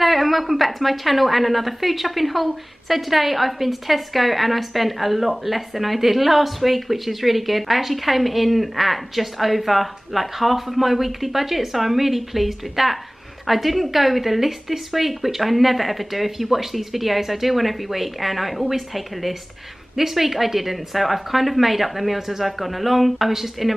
Hello and welcome back to my channel and another food shopping haul. So today I've been to Tesco and I spent a lot less than I did last week, which is really good. I actually came in at just over like half of my weekly budget, so I'm really pleased with that. I didn't go with a list this week, which I never ever do. If you watch these videos, I do one every week and I always take a list. This week I didn't, so I've kind of made up the meals as I've gone along. I was just in a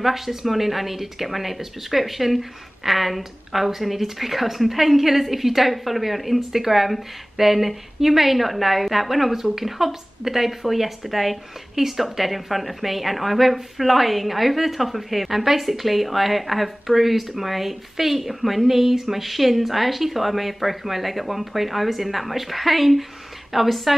rush this morning. I needed to get my neighbour's prescription and I also needed to pick up some painkillers. If you don't follow me on Instagram, then you may not know that when I was walking Hobbs the day before yesterday, he stopped dead in front of me and I went flying over the top of him. And basically I have bruised my feet, my knees, my shins. I actually thought I may have broken my leg at one point. I was in that much pain. I was so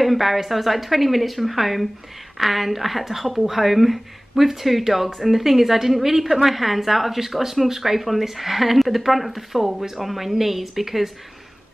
embarrassed. I was like 20 minutes from home and I had to hobble home with two dogs. And the thing is I didn't really put my hands out. I've just got a small scrape on this hand. But the brunt of the fall was on my knees because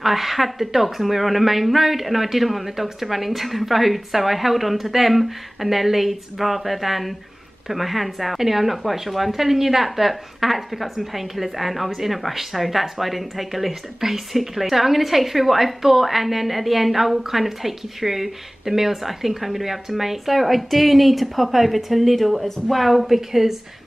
I had the dogs and we were on a main road and I didn't want the dogs to run into the road. So I held on to them and their leads rather than put my hands out. Anyway, I'm not quite sure why I'm telling you that, but I had to pick up some painkillers and I was in a rush, so that's why I didn't take a list, basically. So I'm gonna take through what I've bought and then at the end, I will kind of take you through the meals that I think I'm gonna be able to make. So I do need to pop over to Lidl as well because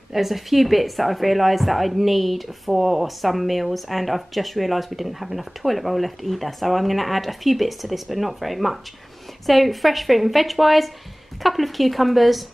there's a few bits that I've realised that I need for some meals and I've just realised we didn't have enough toilet roll left either. So I'm gonna add a few bits to this, but not very much. So fresh fruit and veg wise, a couple of cucumbers,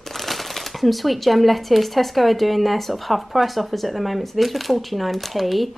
some sweet gem lettuce. Tesco are doing their sort of half price offers at the moment. So these were 49p.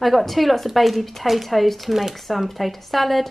I got two lots of baby potatoes to make some potato salad.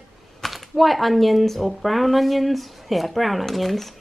White onions or brown onions. Yeah, brown onions.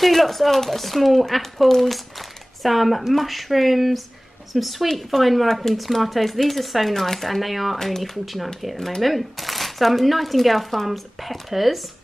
Two lots of small apples. Some mushrooms. Some sweet vine ripened tomatoes. These are so nice and they are only 49p at the moment. Some Nightingale Farms peppers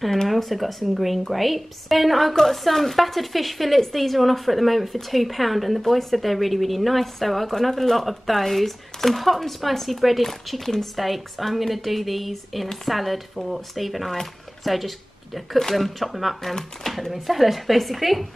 and I also got some green grapes. Then I've got some battered fish fillets. These are on offer at the moment for £2 and the boys said they're really, really nice. So I got another lot of those. Some hot and spicy breaded chicken steaks. I'm going to do these in a salad for Steve and I. So just uh, cook them, chop them up and put them in salad basically.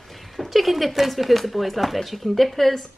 Chicken dippers because the boys love their chicken dippers.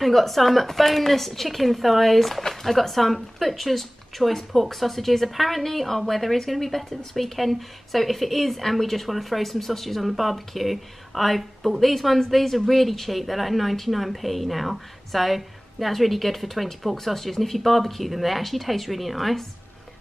I got some boneless chicken thighs. I got some butcher's choice pork sausages. Apparently our weather is going to be better this weekend. So if it is and we just want to throw some sausages on the barbecue, I bought these ones. These are really cheap. They're like 99p now. So that's really good for 20 pork sausages. And if you barbecue them, they actually taste really nice.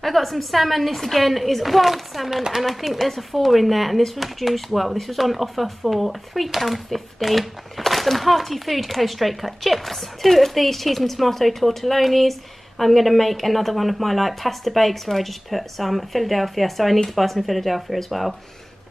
I got some salmon. This again is wild salmon and I think there's a four in there and this was reduced, well, this was on offer for £3.50. Some Hearty Food Co. straight cut chips. Two of these cheese and tomato tortellonis. I'm going to make another one of my like pasta bakes where I just put some Philadelphia, so I need to buy some Philadelphia as well,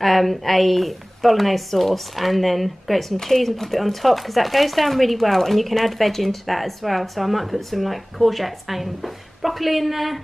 um, a bolognese sauce and then grate some cheese and pop it on top because that goes down really well and you can add veg into that as well. So I might put some like courgettes and broccoli in there.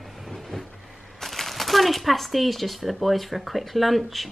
Cornish pasties just for the boys for a quick lunch.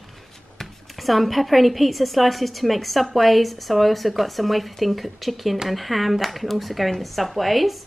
Some pepperoni pizza slices to make subways. So I also got some wafer thin cooked chicken and ham that can also go in the subways.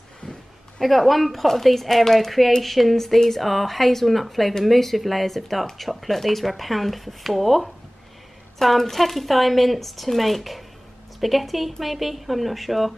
I got one pot of these Aero Creations. These are hazelnut flavoured mousse with layers of dark chocolate. These were a pound for four. Some turkey thigh mince to make spaghetti, maybe? I'm not sure.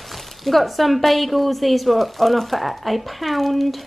I got some bagels. These were on offer at a pound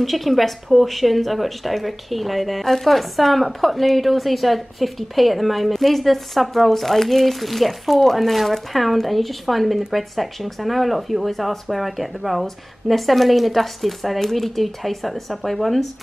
some chicken breast portions. I've got just over a kilo there. I've got some pot noodles. These are 50p at the moment. These are the sub rolls I use. You get four and they are a pound and you just find them in the bread section because I know a lot of you always ask where I get the rolls. And they're semolina dusted so they really do taste like the Subway ones.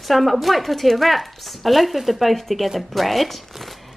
Some white tortilla wraps. A loaf of the both together bread.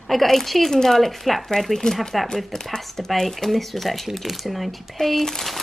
I got a cheese and garlic flatbread. We can have that with the pasta bake and this was actually reduced to 90p.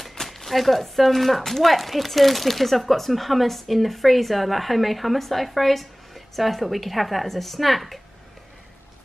I got some white pitters because I've got some hummus in the freezer, like homemade hummus that I froze. So I thought we could have that as a snack.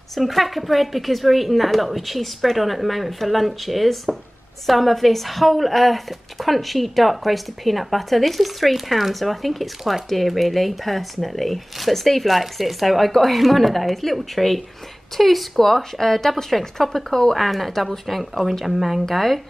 Some cracker bread because we're eating that a lot with cheese spread on at the moment for lunches. Some of this whole earth crunchy dark roasted peanut butter. This is three pounds, so I think it's quite dear really, personally. But Steve likes it, so I got him one of those, little treat. Two squash, a double strength tropical and a double strength orange and mango.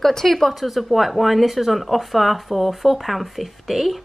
Got two bottles of white wine. This was on offer for £4.50.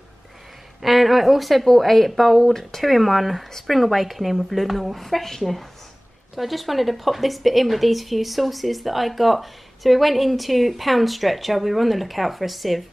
And I also bought a bold two-in-one Spring Awakening with Lenor Freshness. So I just wanted to pop this bit in with these few sauces that I got. So we went into Pound Stretcher. We were on the lookout for a sieve.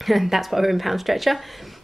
and that's why we're in pound stretcher.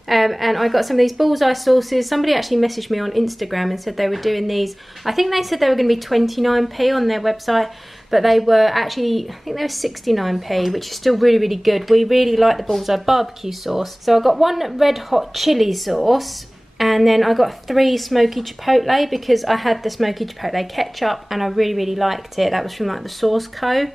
Um, and I got some of these bullseye sauces. Somebody actually messaged me on Instagram and said they were doing these. I think they said they were going to be 29p on their website, but they were actually, I think they were 69p, which is still really, really good. We really like the bullseye barbecue sauce. So I got one red hot chili sauce, and then I got three smoky chipotle because I had the smoky chipotle ketchup and I really, really liked it. That was from like the Sauce Co.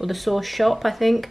or the Sauce Shop, I think.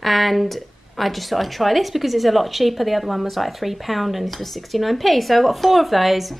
And I just thought I'd try this because it's a lot cheaper. The other one was like £3 and this was 69p. So I got four of those.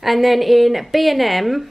And then in B&M,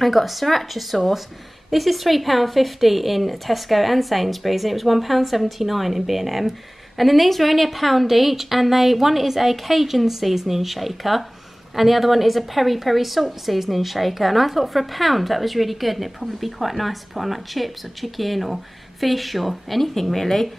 I got sriracha sauce. This is £3.50 in Tesco and Sainsbury's and it was £1.79 in B&M. And then these were only a pound each and they one is a Cajun seasoning shaker and the other one is a peri peri salt seasoning shaker and I thought for a pound that was really good and it'd probably be quite nice to put on like chips or chicken or fish or anything really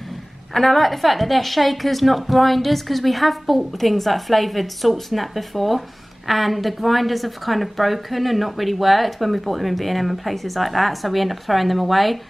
and I like the fact that they're shakers, not grinders, because we have bought things like flavoured salts and that before, and the grinders have kind of broken and not really worked when we bought them in B&M and places like that, so we end up throwing them away.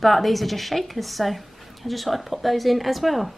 But these are just shakers, so I just thought I'd pop those in as well.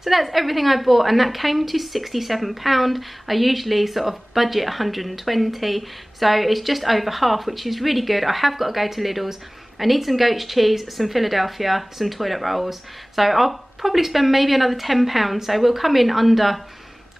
So that's everything I bought and that came to £67. I usually sort of budget 120 so it's just over half which is really good. I have got to go to Lidl's I need some goat's cheese, some Philadelphia, some toilet rolls. So I'll probably spend maybe another £10. So we'll come in under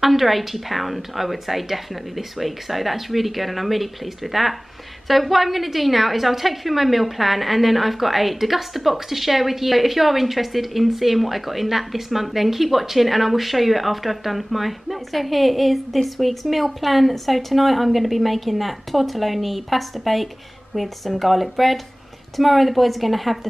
under £80 I would say definitely this week. So that's really good and I'm really pleased with that. So what I'm going to do now is I'll take you through my meal plan and then I've got a Degusta box to share with you. If you are interested in seeing what I got in that this month then keep watching and I will show you it after I've done my meal so here is this week's meal plan. So tonight I'm going to be making that tortelloni pasta bake with some garlic bread Tomorrow the boys are going to have the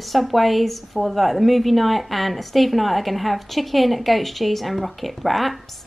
Subways for like the movie night and Steve and I are going to have chicken, goat's cheese and rocket wraps.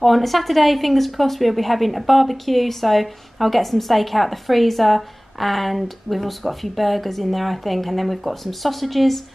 On Saturday, fingers crossed, we'll be having a barbecue so I'll get some steak out the freezer and we've also got a few burgers in there I think and then we've got some sausages.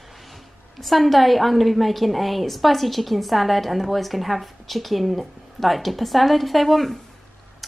Sunday I'm going to be making a spicy chicken salad and the boys can have chicken like dipper salad if they want.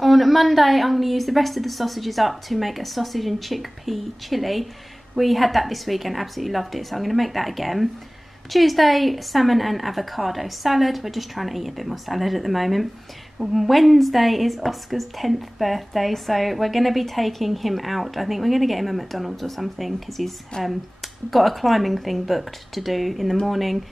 On Monday I'm going to use the rest of the sausages up to make a sausage and chickpea chili we had that this week and absolutely loved it, so I'm going to make that again. Tuesday, salmon and avocado salad. We're just trying to eat a bit more salad at the moment. Wednesday is Oscar's 10th birthday, so we're going to be taking him out. I think we're going to get him a McDonald's or something because he's um, got a climbing thing booked to do in the morning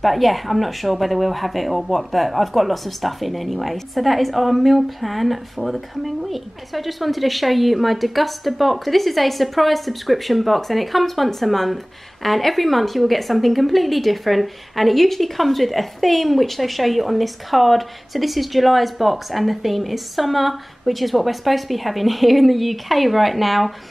but yeah i'm not sure whether we'll have it or what but i've got lots of stuff in anyway. So that is our meal plan for the coming week. So i just wanted to show you my Degusta box. So this is a surprise subscription box and it comes once a month. And every month you will get something completely different. And it usually comes with a theme which they show you on this card. So this is july's box and the theme is summer which is what we're supposed to be having here in the uk right now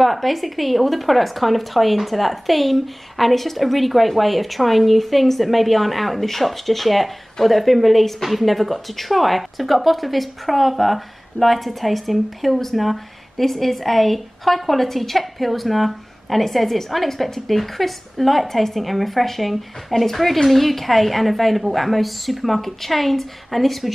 but basically all the products kind of tie into that theme and it's just a really great way of trying new things that maybe aren't out in the shops just yet or that have been released but you've never got to try. So I've got a bottle of this Pravha lighter tasting Pilsner. This is a high quality Czech Pilsner and it says it's unexpectedly crisp, light tasting and refreshing and it's brewed in the UK and available at most supermarket chains and this would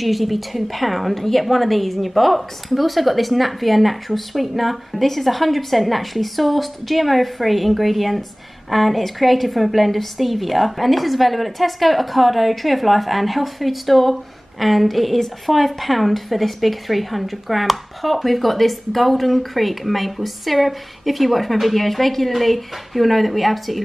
usually be £2 you get one of these in your box. We've also got this Natvia natural sweetener. This is 100% naturally sourced, GMO free ingredients and it's created from a blend of stevia and this is available at Tesco, Ocado, Tree of Life and Health Food Store and it is five pound for this big 300 gram pot. We've got this golden creek maple syrup. If you watch my videos regularly you'll know that we absolutely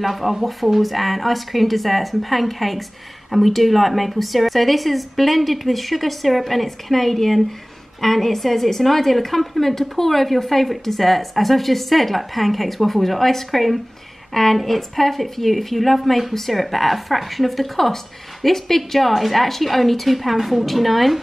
love our waffles and ice cream desserts and pancakes and we do like maple syrup. So this is blended with sugar syrup and it's canadian and it says it's an ideal accompaniment to pour over your favorite desserts as i've just said like pancakes waffles or ice cream. And it's perfect for you if you love maple syrup but at a fraction of the cost. This big jar is actually only £2.49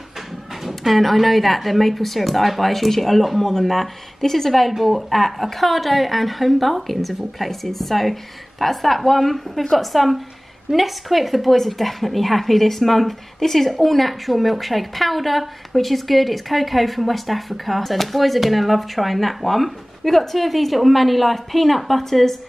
and I know that the maple syrup that I buy is usually a lot more than that. This is available at Ocado and Home Bargains of all places so that's that one. We've got some Nesquik, the boys are definitely happy this month. This is all natural milkshake powder, which is good. It's cocoa from West Africa. So the boys are gonna love trying that one. We've got two of these little ManiLife peanut butters.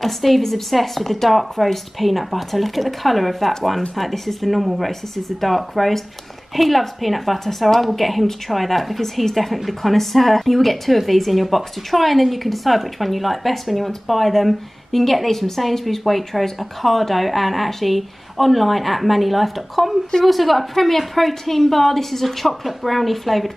Uh, Steve is obsessed with the dark roast peanut butter. Look at the colour of that one. Like this is the normal roast, this is the dark roast. He loves peanut butter, so I will get him to try that because he's definitely the connoisseur. You will get two of these in your box to try and then you can decide which one you like best when you want to buy them. You can get these from Sainsbury's, Waitrose, Ocado and actually online at manilife.com. We've also got a Premier protein bar. This is a chocolate brownie flavoured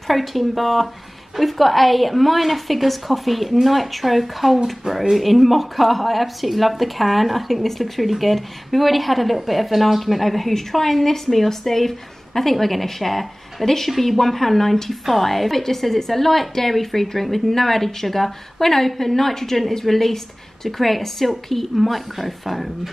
protein bar. We've got a Minor Figures Coffee Nitro Cold Brew in Mocha. I absolutely love the can. I think this looks really good. We've already had a little bit of an argument over who's trying this, me or Steve. I think we're going to share. But this should be £1.95. It just says it's a light dairy-free drink with no added sugar. When open, nitrogen is released to create a silky microfoam.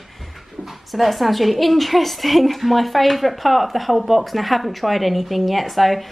So that sounds really interesting. My favourite part of the whole box, and I haven't tried anything yet, so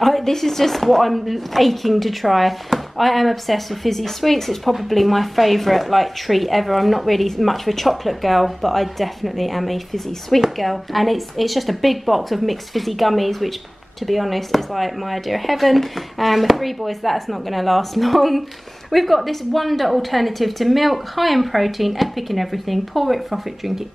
I, this is just what I'm aching to try. I am obsessed with fizzy sweets. It's probably my favourite like treat ever. I'm not really much of a chocolate girl, but I definitely am a fizzy sweet girl. And it's it's just a big box of mixed fizzy gummies, which to be honest is like my idea of heaven. And with three boys, that's not going to last long. We've got this Wunda alternative to milk, high in protein, epic in everything. Pour it, froth it, drink it,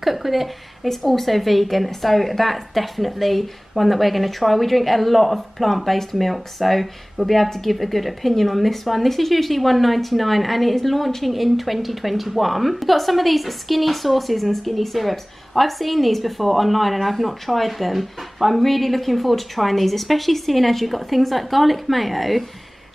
cook with it. It's also vegan, so that's definitely one that we're going to try. We drink a lot of plant-based milk, so we'll be able to give a good opinion on this one. This is usually $1.99 and it is launching in 2021. We've got some of these skinny sauces and skinny syrups. I've seen these before online and I've not tried them, but I'm really looking forward to trying these, especially seeing as you've got things like garlic mayo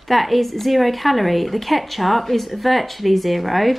that is zero calorie. The ketchup is virtually zero.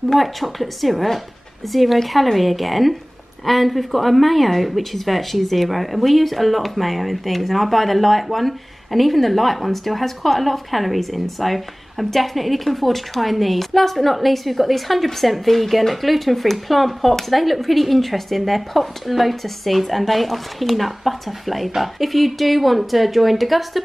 White chocolate syrup, zero calorie again. And we've got a mayo, which is virtually zero. And we use a lot of mayo in things. And I buy the light one. And even the light one still has quite a lot of calories in. So I'm definitely looking forward to trying these. Last but not least, we've got these 100% vegan, gluten-free plant pops. They look really interesting. They're popped lotus seeds and they are peanut butter flavour. If you do want to join Degusta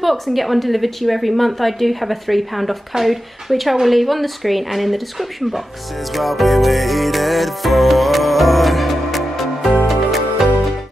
Box and get one delivered to you every month, I do have a £3 off code, which I will leave on the screen and in the description box.